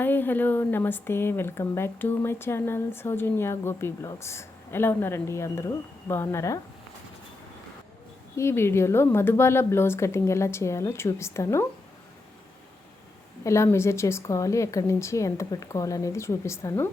Hi hello namaste welcome back to my channel Soujanya Gopi blogs ఎలా ఉన్నారండి అందరూ? బాగున్నారా? ఈ వీడియోలో మధుబాల బ్లౌజ్ కటింగ్ ఎలా చేయాలో చూపిస్తాను. ఎలా మెజర్ చేసుకోవాలి ఎక్కడి నుంచి ఎంత పెట్టుకోవాలి అనేది చూపిస్తాను.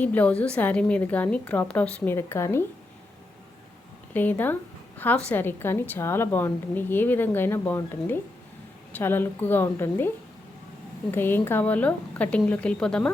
ఈ బ్లౌజు శారీ మీద కానీ క్రాప్ టాప్స్ మీద కానీ లేదా హాఫ్ శారీ కానీ చాలా బాగుంటుంది. ఏ విధంగా అయినా బాగుంటుంది. చాలా లుక్గా ఉంటుంది. ఇంకా ఏం కావాలో కటింగ్లోకి వెళ్ళిపోదామా?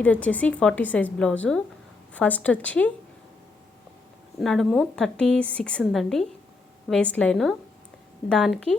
ఇది వచ్చేసి ఫార్టీ సైజ్ బ్లౌజు. ఫస్ట్ వచ్చి నడుము థర్టీ సిక్స్ ఉందండి వేస్ట్ లైన్. దానికి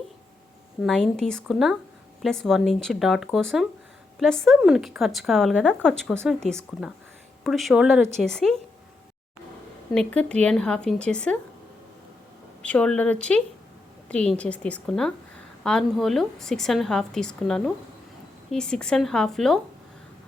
నైన్ తీసుకున్న ప్లస్ వన్ ఇంచ్ డాట్ కోసం ప్లస్ మనకి ఖర్చు కావాలి కదా ఖర్చు కోసం తీసుకున్నా. ఇప్పుడు షోల్డర్ వచ్చేసి neck three and half inches shoulder వచ్చి త్రీ ఇంచెస్ తీసుకున్నా. Arm hole six and half తీసుకున్నాను. ఈ సిక్స్ అండ్ హాఫ్లో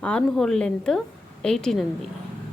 ఆర్మ్ హోల్ లెంత్ ఎయిటీన్ ఉంది.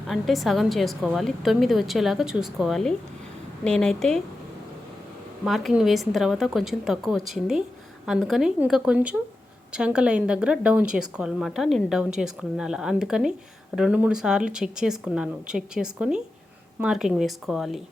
అంటే సగం చేసుకోవాలి తొమ్మిది వచ్చేలాగా చూసుకోవాలి. నేనైతే మార్కింగ్ వేసిన తర్వాత కొంచెం తక్కువ వచ్చింది. అందుకని ఇంకా కొంచెం చంక లైన్ దగ్గర డౌన్ చేసుకోవాలన్నమాట. నేను డౌన్ చేసుకున్నాను. అందుకని రెండు మూడు సార్లు చెక్ చేసుకున్నాను. చెక్ చేసుకొని మార్కింగ్ వేసుకోవాలి.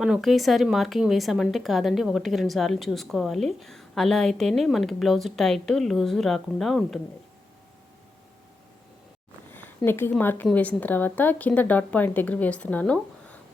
మనం ఒకేసారి మార్కింగ్ వేసామంటే కాదండి ఒకటికి రెండు సార్లు చూసుకోవాలి. అలా అయితేనే మనకి బ్లౌజ్ టైట్ లూజు రాకుండా ఉంటుంది. నెక్కి మార్కింగ్ వేసిన తర్వాత కింద డాట్ పాయింట్ దగ్గర వేస్తున్నాను.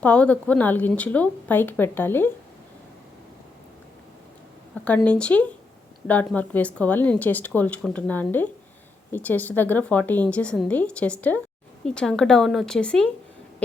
పావు తక్కువ నాలుగు ఇంచులు పైకి పెట్టాలి. అక్కడి నుంచి డాట్ మార్క్ వేసుకోవాలి. నేను చెస్ట్ కోల్చుకుంటున్నా అండి. ఈ చెస్ట్ దగ్గర ఫార్టీ ఇంచెస్ ఉంది చెస్ట్. ఈ చంక డౌన్ వచ్చేసి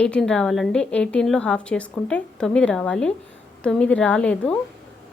ఎయిటీన్ రావాలండి. ఎయిటీన్లో హాఫ్ చేసుకుంటే తొమ్మిది రావాలి. తొమ్మిది రాలేదు.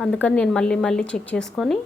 అందుకని నేను మళ్ళీ మళ్ళీ చెక్ చేసుకొని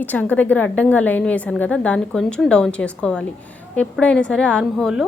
ఈ చంక దగ్గర అడ్డంగా లైన్ వేశాను కదా దాన్ని కొంచెం డౌన్ చేసుకోవాలి. ఎప్పుడైనా సరే ఆర్మ్ హోల్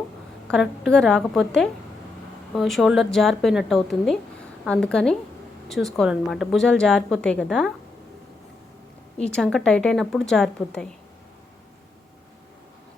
కరెక్ట్గా రాకపోతే షోల్డర్ జారిపోయినట్టు అవుతుంది. అందుకని చూసుకోవాలన్నమాట. భుజాలు జారిపోతాయి కదా ఈ చంక టైట్ అయినప్పుడు జారిపోతాయి.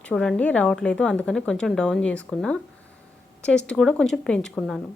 చూడండి రావట్లేదు. అందుకని కొంచెం డౌన్ చేసుకున్నా. చెస్ట్ కూడా కొంచెం పెంచుకున్నాను.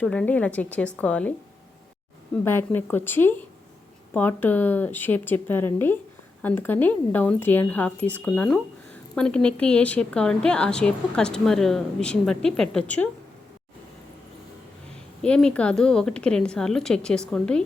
చూడండి ఇలా చెక్ చేసుకోవాలి. బ్యాక్ నెక్ వచ్చి పాట్ షేప్ చెప్పారండి. అందుకని డౌన్ త్రీ అండ్ హాఫ్ తీసుకున్నాను. మనకి నెక్ ఏ షేప్ కావాలంటే ఆ షేప్ కస్టమర్ విషయం బట్టి పెట్టచ్చు. ఏమీ కాదు ఒకటికి రెండు సార్లు చెక్ చేసుకోండి.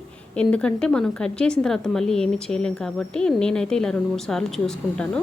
ఎందుకంటే మనం కట్ చేసిన తర్వాత మళ్ళీ ఏమీ చేయలేం కాబట్టి నేనైతే ఇలా రెండు మూడు సార్లు చూసుకుంటాను.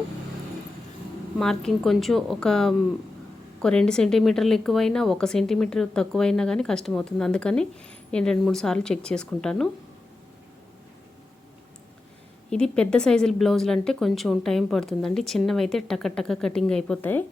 మార్కింగ్ కొంచెం ఒక ఒక రెండు సెంటీమీటర్లు ఎక్కువైనా ఒక సెంటీమీటర్ తక్కువైనా కానీ కష్టమవుతుంది. అందుకని నేను రెండు మూడు సార్లు చెక్ చేసుకుంటాను. ఇది పెద్ద సైజుల బ్లౌజులు అంటే కొంచెం టైం పడుతుందండి. చిన్నవైతే టక టక కటింగ్ అయిపోతాయి.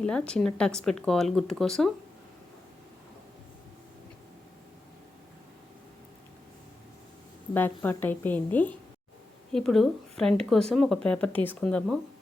ఇలా చిన్న టక్స్ పెట్టుకోవాలి గుర్తు కోసం. బ్యాక్ పార్ట్ అయిపోయింది. ఇప్పుడు ఫ్రంట్ కోసం ఒక పేపర్ తీసుకుందాము.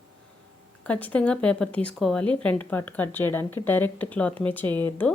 ఖచ్చితంగా పేపర్ తీసుకోవాలి ఫ్రంట్ పార్ట్ కట్ చేయడానికి. డైరెక్ట్ క్లాత్ మీద చేయొద్దు.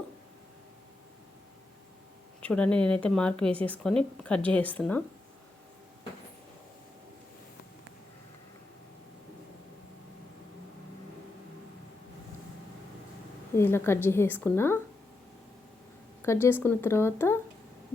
చూడండి నేనైతే మార్క్ వేసేసుకొని కట్ చేస్తున్నా ఇలా కట్ చేసేసుకున్నా. కట్ చేసుకున్న తర్వాత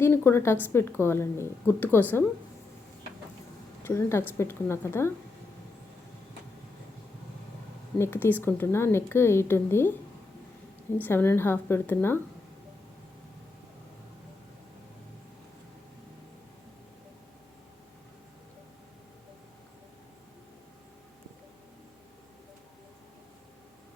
దీనికి కూడా టక్స్ పెట్టుకోవాలండి గుర్తు కోసం. చూడండి టక్స్ పెట్టుకున్నా కదా. నెక్ తీసుకుంటున్నా. నెక్ ఎయిట్ ఉంది. సెవెన్ అండ్ హాఫ్ పెడుతున్నా.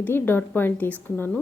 ఇది డాట్ పాయింట్ తీసుకున్నాను.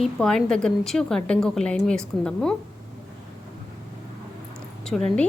ఈ పాయింట్ దగ్గర నుంచి ఒక అడ్డంగా ఒక లైన్ వేసుకుందాము. చూడండి.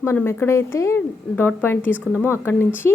మనం ఎక్కడైతే డాట్ పాయింట్ తీసుకున్నామో అక్కడి నుంచి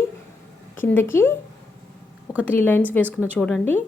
కిందకి ఒక త్రీ లైన్స్ వేసుకున్న చూడండి.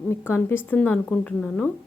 మీకు కనిపిస్తుంది అనుకుంటున్నాను.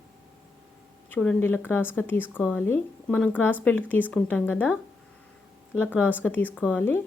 చూడండి ఇలా క్రాస్గా తీసుకోవాలి. మనం క్రాస్ బెల్ట్కి తీసుకుంటాం కదా ఇలా క్రాస్గా తీసుకోవాలి.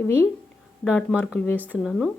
ఇవి డాట్ మార్కులు వేస్తున్నాను.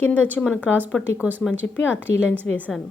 కింద వచ్చి మన క్రాస్ పట్టీ కోసం అని చెప్పి ఆ త్రీ లైన్స్ వేశాను.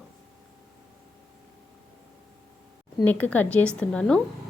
నెక్ కట్ చేస్తున్నాను.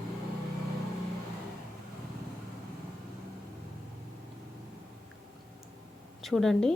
చూడండి.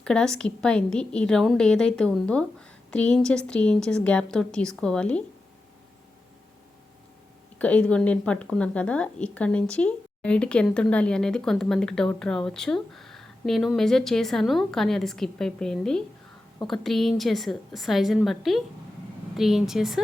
ఇక్కడ స్కిప్ అయింది. ఈ రౌండ్ ఏదైతే ఉందో three inches three inches gap తోటి తీసుకోవాలి. ఇక్కడ ఇదిగోండి నేను పట్టుకున్నాను కదా ఇక్కడ నుంచి సైడ్కి ఎంత ఉండాలి అనేది కొంతమందికి డౌట్ రావచ్చు. నేను మెజర్ చేశాను కానీ అది స్కిప్ అయిపోయింది. ఒక త్రీ ఇంచెస్ సైజుని బట్టి త్రీ ఇంచెస్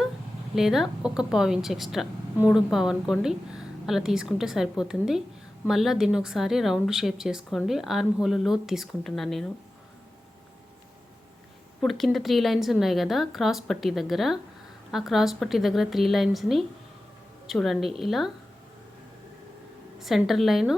లేదా ఒక పావు ఇంచ్ ఎక్స్ట్రా మూడు పావు అనుకోండి. అలా తీసుకుంటే సరిపోతుంది. మళ్ళీ దీన్ని ఒకసారి రౌండ్ షేప్ చేసుకోండి. ఆర్మ్ హోల్ లోతు తీసుకుంటున్నాను నేను. ఇప్పుడు కింద త్రీ లైన్స్ ఉన్నాయి కదా క్రాస్ పట్టీ దగ్గర. ఆ క్రాస్ పట్టీ దగ్గర త్రీ లైన్స్ని చూడండి. ఇలా సెంటర్ లైను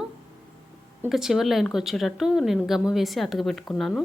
ఇంకా చివరి లైన్కి వచ్చేటట్టు నేను గమ్ము వేసి అతకబెట్టుకున్నాను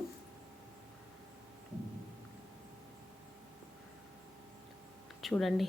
చూడండి.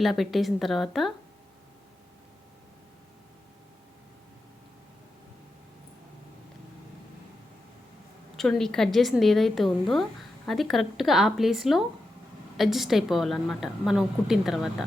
ఇలా పెట్టేసిన తర్వాత చూడండి కట్ చేసింది ఏదైతే ఉందో అది కరెక్ట్గా ఆ ప్లేస్లో అడ్జస్ట్ అయిపోవాలన్నమాట మనం కుట్టిన తర్వాత.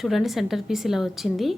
చూడండి సెంటర్ పీస్ ఇలా వచ్చింది.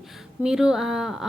మీరు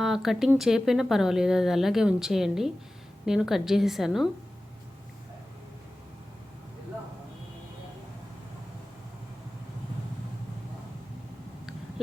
ఆ కటింగ్ చేయకపోయినా పర్వాలేదు అది అలాగే ఉంచేయండి. నేను కట్ చేసేసాను.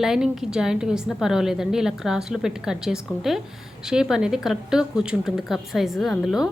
లైనింగ్కి జాయింట్ వేసినా పర్వాలేదండి. ఇలా క్రాస్లో పెట్టి కట్ చేసుకుంటే షేప్ అనేది కరెక్ట్గా కూర్చుంటుంది కప్ సైజు అందులో.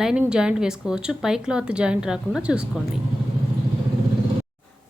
లైనింగ్ జాయింట్ వేసుకోవచ్చు. పై క్లాత్ జాయింట్ రాకుండా చూసుకోండి.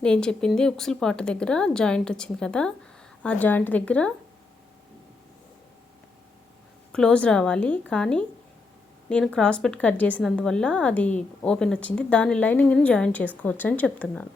నేను చెప్పింది ఉక్సుల పాట దగ్గర జాయింట్ వచ్చింది కదా ఆ జాయింట్ దగ్గర క్లోజ్ రావాలి. కానీ నేను క్రాస్ పెట్టి కట్ చేసినందువల్ల అది ఓపెన్ వచ్చింది. దాని లైనింగ్ని జాయిన్ చేసుకోవచ్చు అని చెప్తున్నాను.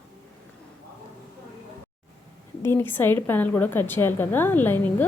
దీనికి సైడ్ ప్యానల్ కూడా కట్ చేయాలి కదా లైనింగ్.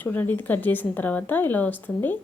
చూడండి ఇది కట్ చేసిన తర్వాత ఇలా వస్తుంది.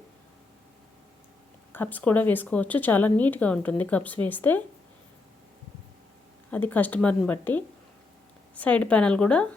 కప్స్ కూడా వేసుకోవచ్చు. చాలా నీట్గా ఉంటుంది కప్స్ వేస్తే. అది కస్టమర్ని బట్టి. సైడ్ ప్యానల్ కూడా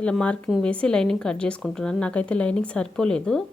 ఇలా మార్కింగ్ వేసి లైనింగ్ కట్ చేసుకుంటున్నాను. నాకైతే లైనింగ్ సరిపోలేదు.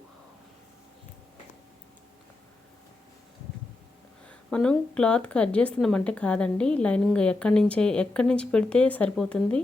మనం క్లాత్ కట్ చేస్తున్నామంటే కాదండి. లైనింగ్ ఎక్కడి నుంచే ఎక్కడి నుంచి పెడితే సరిపోతుంది?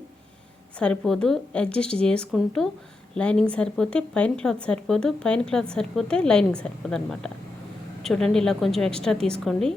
సరిపోదు. అడ్జస్ట్ చేసుకుంటూ లైనింగ్ సరిపోతే పైన క్లాత్ సరిపోదు పైన క్లాత్ సరిపోతే లైనింగ్ సరిపోదు అనమాట చూడండి ఇలా కొంచెం ఎక్స్ట్రా తీసుకోండి.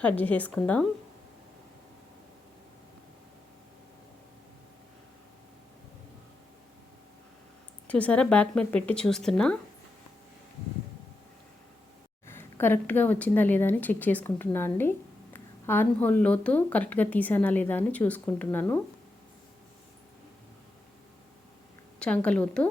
కట్ చేసేసుకుందాం. చూసారా? బ్యాక్ మీద పెట్టి చూస్తున్నా. కరెక్ట్గా వచ్చిందా లేదా అని చెక్ చేసుకుంటున్నా అండి. ఆర్మ్ హోల్ లోతు కరెక్ట్గా తీసానా లేదా అని చూసుకుంటున్నాను. చంక లోతు.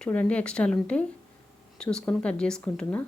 చూడండి ఎక్స్ట్రాలు ఉంటే చూసుకొని కట్ చేసుకుంటున్నా.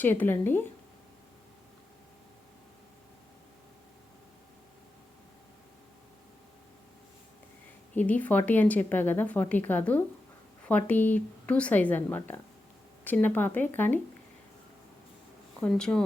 చేతులండి. ఇది ఫార్టీ అని చెప్పా కదా ఫార్టీ కాదు ఫార్టీ టూ సైజ్ అనమాట చిన్న పాపే కానీ కొంచెం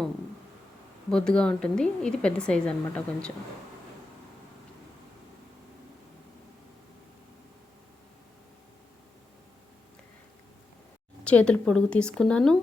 బొద్దుగా ఉంటుంది. ఇది పెద్ద సైజ్ అనమాట కొంచెం. చేతులు పొడుగు తీసుకున్నాను.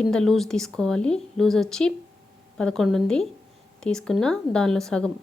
కింద లూజ్ తీసుకోవాలి. లూజ్ వచ్చి పదకొండు ఉంది. తీసుకున్న దానిలో సగం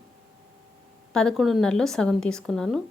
పదకొండున్నరలో సగం తీసుకున్నాను.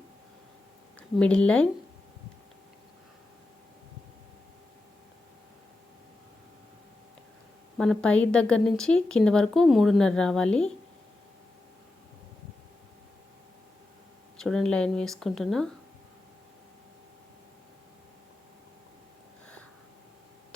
Middle line. మన పై దగ్గర నుంచి కింద వరకు మూడున్నర రావాలి. చూడండి లైన్ వేసుకుంటున్నా.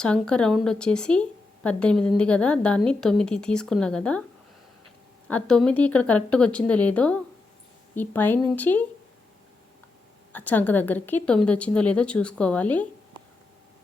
చంక రౌండ్ వచ్చేసి పద్దెనిమిది ఉంది కదా దాన్ని తొమ్మిది తీసుకున్నా కదా. ఆ తొమ్మిది ఇక్కడ కరెక్ట్గా వచ్చిందో లేదో ఈ పైనుంచి ఆ చంక దగ్గరికి తొమ్మిది వచ్చిందో లేదో చూసుకోవాలి.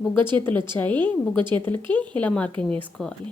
బుగ్గ చేతులు వచ్చాయి బుగ్గ చేతులకి ఇలా మార్కింగ్ చేసుకోవాలి.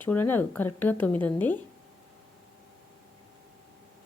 చూడండి అది కరెక్ట్గా తొమ్మిది ఉంది.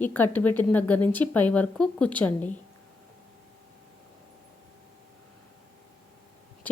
ఈ కట్టు పెట్టిన దగ్గర నుంచి పై వరకు కూర్చోండి.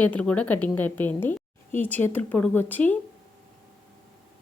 చేతులు కూడా కటింగ్ అయిపోయింది. ఈ చేతులు పొడుగు వచ్చి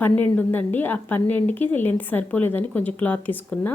పన్నెండు ఉందండి ఆ పన్నెండుకి లెంత్ సరిపోలేదని కొంచెం క్లాత్ తీసుకున్నా.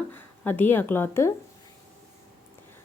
అది ఆ క్లాత్.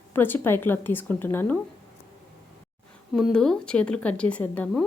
ఇప్పుడు వచ్చి పై క్లాత్ తీసుకుంటున్నాను. ముందు చేతులు కట్ చేసేద్దాము.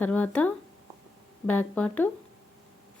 తర్వాత back part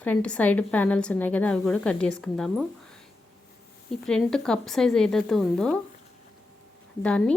front side panels ఉన్నాయి కదా అవి కూడా కట్ చేసుకుందాము. ఈ ఫ్రంట్ కప్ సైజ్ ఏదైతే ఉందో దాన్ని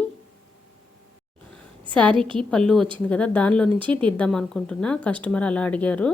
శారీకి పళ్ళు వచ్చింది కదా దానిలో నుంచి తీద్దాం అనుకుంటున్నా. కస్టమర్ అలా అడిగారు.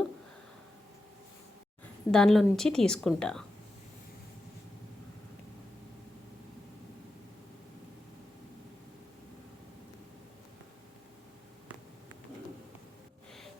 దానిలో నుంచి తీసుకుంటా.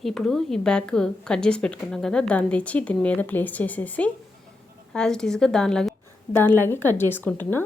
ఇప్పుడు ఈ బ్యాక్ కట్ చేసి పెట్టుకున్నాం కదా దాన్ని తెచ్చి దీని మీద ప్లేస్ చేసేసి యాజ్ ఇట్ ఈస్గా దానిలాగే దానిలాగే కట్ చేసుకుంటున్నా.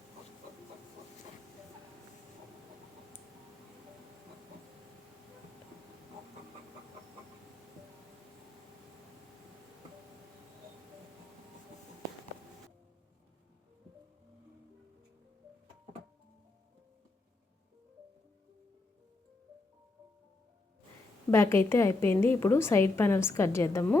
బ్యాక్ అయితే అయిపోయింది. ఇప్పుడు సైడ్ ప్యానల్స్ కట్ చేద్దాము.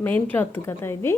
మెయిన్ క్లాత్ కదా ఇది.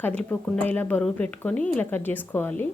కదిలిపోకుండా ఇలా బరువు పెట్టుకొని ఇలా కట్ చేసుకోవాలి.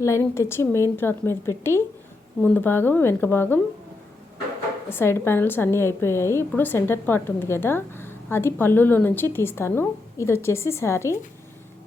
లైనింగ్ తెచ్చి మెయిన్ క్లాత్ మీద పెట్టి ముందు భాగం వెనుక భాగం సైడ్ ప్యానల్స్ అన్నీ అయిపోయాయి. ఇప్పుడు సెంటర్ పార్ట్ ఉంది కదా అది పళ్ళులో నుంచి తీస్తాను. ఇది వచ్చేసి శారీ.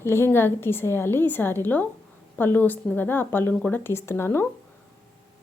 లెహెంగాకి తీసేయాలి ఈ శారీలో. పళ్ళు వస్తుంది కదా ఆ పళ్ళును కూడా తీస్తున్నాను.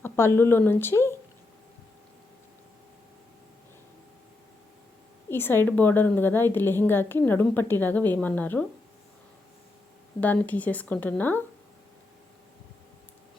ఆ పళ్ళులో నుంచి ఈ సైడ్ బార్డర్ ఉంది కదా ఇది లెహెంగాకి నడుం పట్టిలాగా వేయమన్నారు. దాన్ని తీసేసుకుంటున్నా.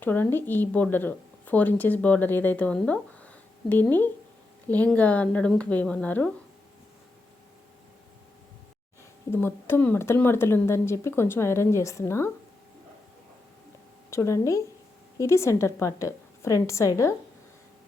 చూడండి ఈ బోర్డర్ ఫోర్ ఇంచెస్ బోర్డర్ ఏదైతే ఉందో దీన్ని లెహంగా నడుముకి వేయమన్నారు. ఇది మొత్తం మడతలు మడతలు ఉందని చెప్పి కొంచెం ఐరన్ చేస్తున్నా. చూడండి ఇది సెంటర్ పార్ట్ ఫ్రంట్ సైడ్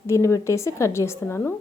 దీన్ని పెట్టేసి కట్ చేస్తున్నాను.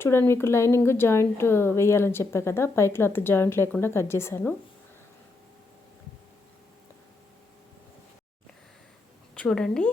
చూడండి మీకు లైనింగ్ జాయింట్ వేయాలని చెప్పా కదా పై క్లాత్ జాయింట్ లేకుండా కట్ చేశాను. చూడండి.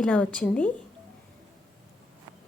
ఇలా వచ్చింది.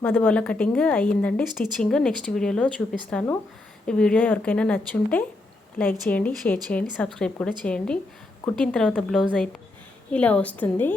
మధుబాల కటింగ్ అయ్యిందండి. స్టిచ్చింగ్ నెక్స్ట్ వీడియోలో చూపిస్తాను. ఈ వీడియో ఎవరికైనా నచ్చుంటే లైక్ చేయండి షేర్ చేయండి సబ్స్క్రైబ్ కూడా చేయండి. కుట్టిన తర్వాత బ్లౌజ్ అయితే ఇలా వస్తుంది.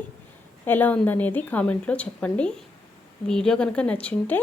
ఎలా ఉందనేది కామెంట్లో చెప్పండి. వీడియో కనుక నచ్చుంటే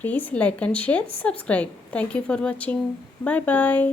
please like and share subscribe. Thank you for watching. Bye bye.